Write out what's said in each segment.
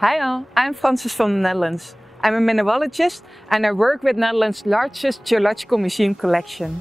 Hi all, I'm Frances from the Netherlands. I'm a mineralogist and I work with Netherlands' largest geological museum collection.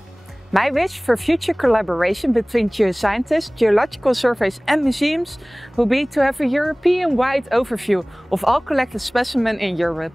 My wish for future collaboration between geoscientists, geological surveys and museums will be to have a European-wide overview of all collected specimens in Europe.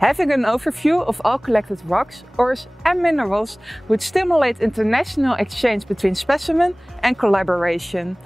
Having an overview of all collected rocks, ores and minerals would stimulate international exchange between specimens and collaboration.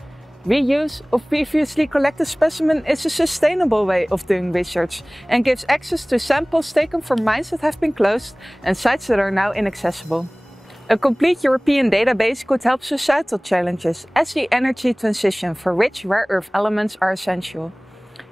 Reuse of previously collected specimens is a sustainable way of doing research and gives access to samples taken from mines that have been closed and sites that are now inaccessible. A complete European database could help societal challenges as the energy transition for which rare earth elements are essential.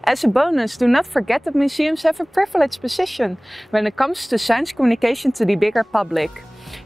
As a bonus, do not forget that museums have a privileged position when it comes to science communication to the bigger public.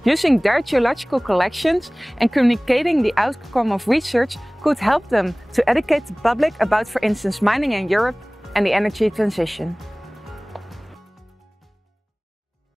Using their geological collections and communicating the outcome of research could help them to educate the public about, for instance, mining in Europe and the energy transition.